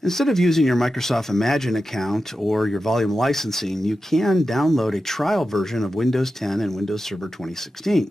Instead of using your Microsoft Imagine account or your volume licensing, you can download a trial version of Windows 10 and Windows Server 2016.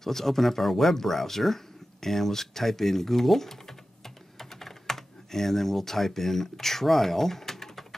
So let's open up our web browser and let's type in Google and then we'll type in trial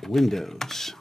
Windows.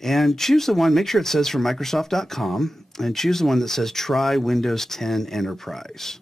And choose the one, make sure it says from Microsoft.com and choose the one that says try Windows 10 Enterprise.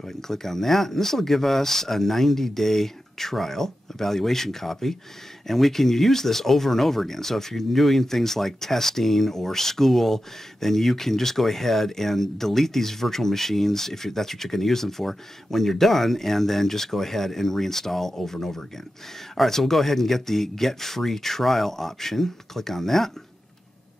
Go ahead and click on that and this will give us a 90 day trial evaluation copy and we can use this over and over again so if you're doing things like testing or school then you can just go ahead and delete these virtual machines if that's what you're going to use them for when you're done and then just go ahead and reinstall over and over again all right so we'll go ahead and get the get free trial option click on that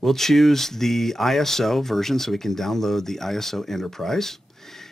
We'll choose the ISO version so we can download the ISO Enterprise.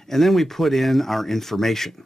And then we put in our information.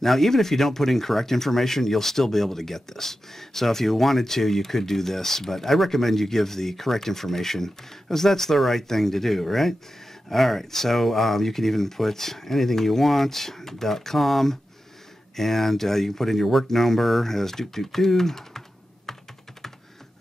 Now, even if you don't put in correct information, you'll still be able to get this. So if you wanted to, you could do this, but I recommend you give the correct information because that's the right thing to do, right? All right, so um, you can even put anything you want, .com, and uh, you can put in your work number as do do do.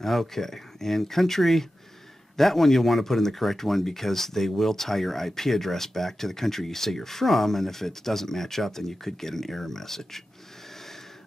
Okay, and country, that one you'll want to put in the correct one because they will tie your IP address back to the country you say you're from, and if it doesn't match up, then you could get an error message.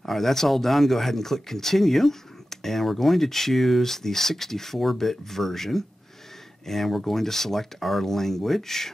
All right, that's all done. Go ahead and click Continue, and we're going to choose the 64-bit version, and we're going to select our language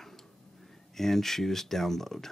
and choose Download.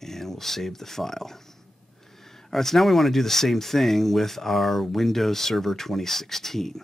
And we'll save the file. All right, so now we want to do the same thing with our Windows Server 2016.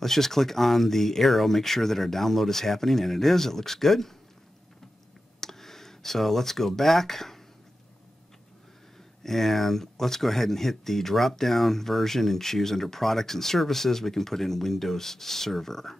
Let's just click on the arrow, make sure that our download is happening, and it is. It looks good. So let's go back, and let's go ahead and hit the drop-down version and choose under Products and Services. We can put in Windows Server.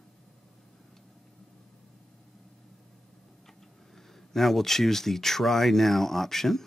Now we'll choose the Try Now option.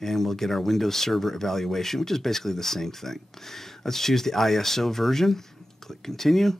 And we'll get our Windows Server evaluation, which is basically the same thing. Let's choose the ISO version, click Continue,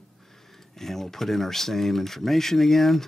and we'll put in our same information again.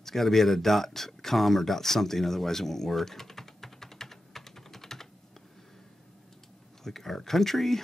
It's got to be at a dot .com or dot something, otherwise it won't work. Click our country.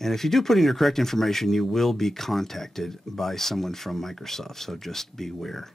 And if you do put in your correct information, you will be contacted by someone from Microsoft, so just beware.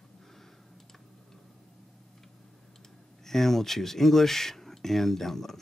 And we'll choose English and download.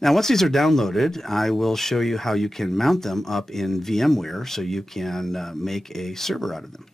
Now once these are downloaded, I will show you how you can mount them up in VMware so you can uh, make a server out of them.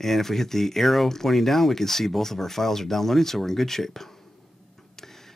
And if we hit the arrow pointing down, we can see both of our files are downloading, so we're in good shape.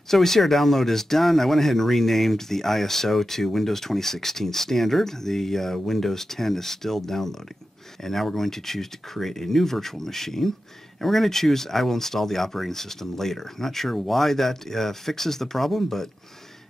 So we see our download is done. I went ahead and renamed the ISO to Windows 2016 Standard. The uh, Windows 10 is still downloading. And now we're going to choose to create a new virtual machine. And we're going to choose I will install the operating system later. Not sure why that uh, fixes the problem, but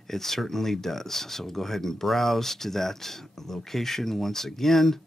it certainly does. So we'll go ahead and browse to that location once again.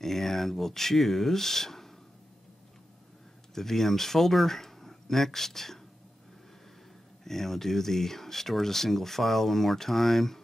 And we'll choose the VMs folder next. And we'll do the store as a single file one more time.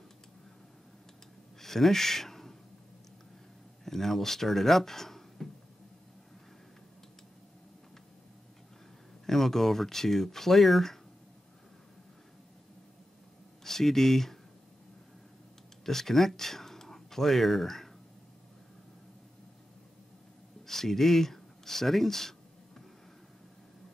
Finish. And now we'll start it up. and we'll go over to player CD disconnect player CD settings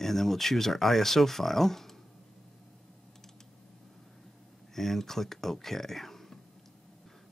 and then we'll choose our ISO file and click OK.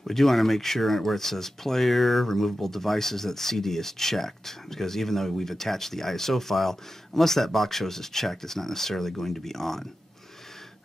We do want to make sure where it says player, removable devices, that CD is checked. Because even though we've attached the ISO file, unless that box shows is checked, it's not necessarily going to be on.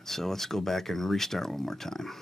So let's go back and restart one more time.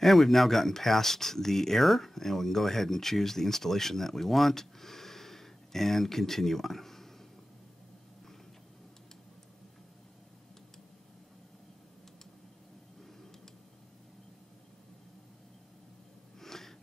And we've now gotten past the error, and we can go ahead and choose the installation that we want and continue on.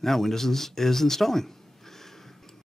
Now Windows is, installing.